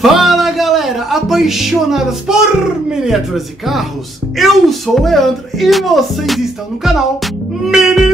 Fala galera, apaixonadas por miniaturas e carros, eu sou o Leandro e vocês estão no canal Minis.car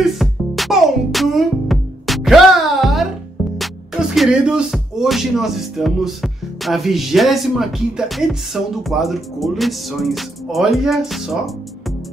Meus queridos, hoje nós estamos na 25ª edição do quadro Coleções. Olha só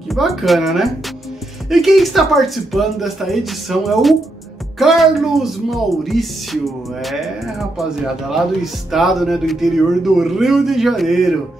que bacana, né? E quem está participando desta edição é o Carlos Maurício, é rapaziada, lá do estado, né, do interior do Rio de Janeiro.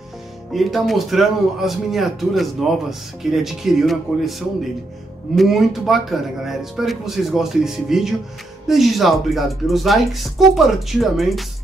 E ele tá mostrando as miniaturas novas que ele adquiriu na coleção dele. Muito bacana, galera. Espero que vocês gostem desse vídeo. Desde já, obrigado pelos likes, compartilhamentos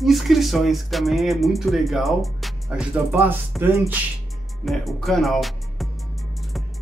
e inscrições, que também é muito legal. Ajuda bastante né, o canal.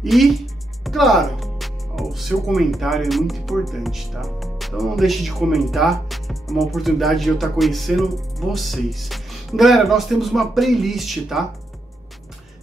E, claro, o seu comentário é muito importante, tá? Então não deixe de comentar, é uma oportunidade de eu estar conhecendo vocês. Galera, nós temos uma playlist, tá?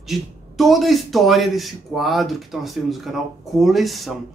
De toda a história desse quadro que nós temos no canal Coleção.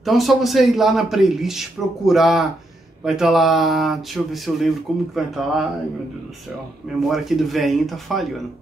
Então é só você ir lá na playlist, procurar, vai estar tá lá, deixa eu ver se eu lembro como que vai estar tá lá, ai meu Deus do céu, memória aqui do veinho tá falhando.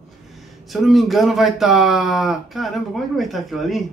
Se eu não me engano vai estar, tá... caramba, como é que vai estar tá aquilo ali?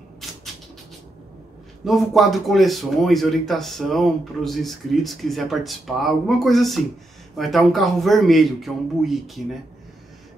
Novo quadro coleções, orientação para os inscritos que quiser participar, alguma coisa assim. Vai estar um carro vermelho, que é um Buick, né?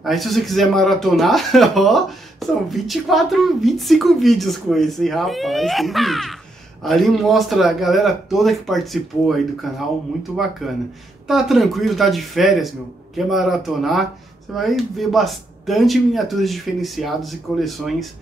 Aí se você quiser maratonar, ó, são 24, 25 vídeos com esse, hein, rapaz, tem vídeo. Ali mostra a galera toda que participou aí do canal, muito bacana. Tá tranquilo, tá de férias, meu, quer maratonar, você vai ver bastante miniaturas diferenciadas e coleções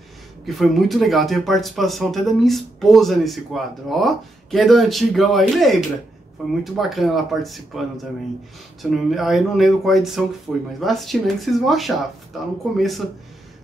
que foi muito legal. Teve participação até da minha esposa nesse quadro, ó. Quem é do antigão aí lembra. Foi muito bacana ela participando também. Eu não, aí não lembro qual edição que foi, mas vai assistindo aí que vocês vão achar. Tá no começo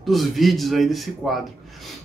dos vídeos aí desse quadro.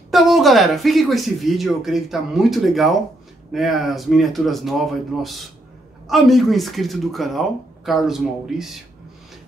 Tá bom, galera? Fiquem com esse vídeo. Eu creio que tá muito legal. Né, as miniaturas novas do nosso amigo inscrito do canal, Carlos Maurício.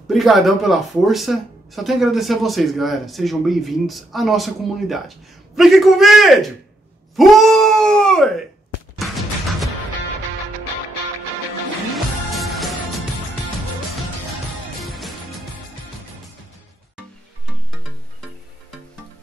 Obrigadão pela força. Só tenho a agradecer a vocês, galera. Sejam bem-vindos à nossa comunidade. Fiquem com o vídeo! Fui!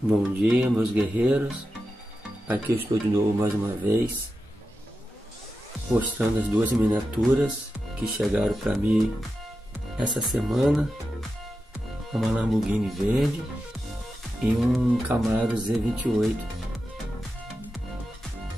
Bom dia, meus guerreiros. Aqui eu estou de novo mais uma vez, mostrando as duas miniaturas que chegaram para mim essa semana uma Lamborghini verde e um Camaro Z28.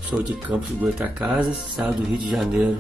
Sou de Campos Goitacazes, estado do Rio de Janeiro.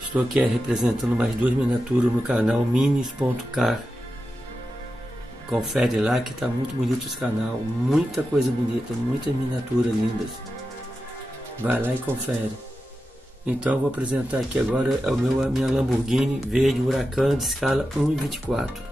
Estou aqui representando mais duas miniaturas no canal minis.car. Confere lá que está muito bonito esse canal, muita coisa bonita, muitas miniaturas lindas. Vai lá e confere. Então eu vou apresentar aqui agora é o meu, a minha Lamborghini verde Huracan de escala 1,24.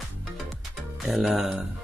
Ela,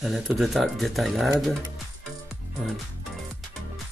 ela é toda detalhada, olha,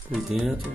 por dentro,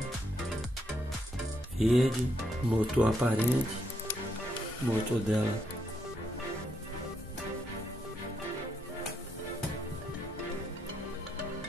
verde, motor aparente, motor dela.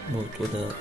Motor dela.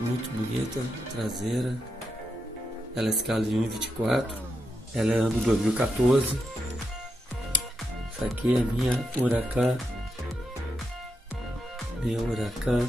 Muito bonita, traseira ela é escala de 1,24. Ela é ano 2014. Essa aqui é minha Huracan. Minha Huracan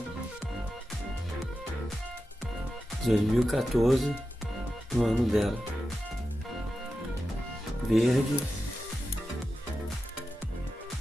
2014. No ano dela. Verde.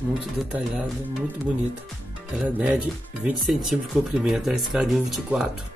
Muito detalhada, muito bonita. Ela mede 20 centímetros de comprimento, é escala de 1,24.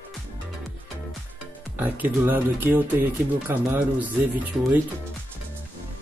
Aqui do lado aqui eu tenho aqui meu Camaro Z28,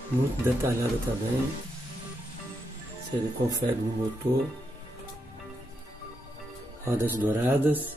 muito detalhado também. Você confere no motor. Rodas douradas.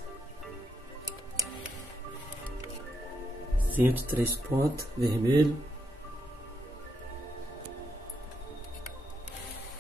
Cinto três pontas, vermelho.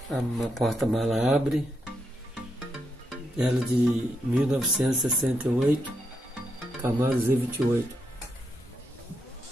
A porta-mala abre. Ela de 1968 Camaro Z28.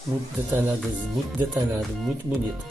Muito detalhado, muito detalhado, muito bonito.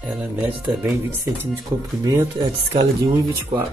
Ela mede também 20 cm de comprimento, é de escala de 1,24.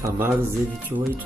Camaro Z28.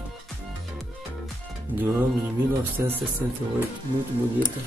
do ano de 1968, muito bonita.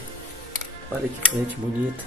Olha que frente bonita.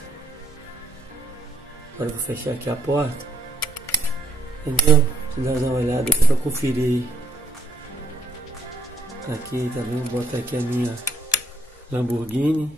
Agora vou fechar aqui a porta. Entendeu? Dá uma olhada para conferir. Aqui também vou botar aqui a minha Lamborghini.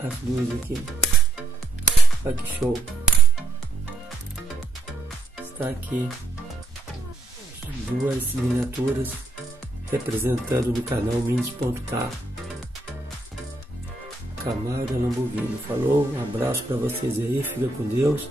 As duas aqui. Olha que show. Está aqui duas miniaturas representando no canal Minis.k Camaro Lamborghini. Falou, um abraço para vocês aí, fica com Deus.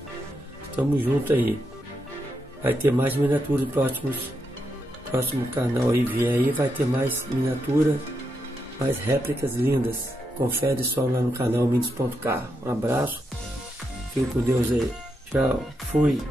Tamo junto aí. Vai ter mais miniaturas próximos. Próximo canal aí vier aí, vai ter mais miniatura, mais réplicas lindas. Confere só lá no canal Minis.k Um abraço, fica com Deus aí. Tchau, fui.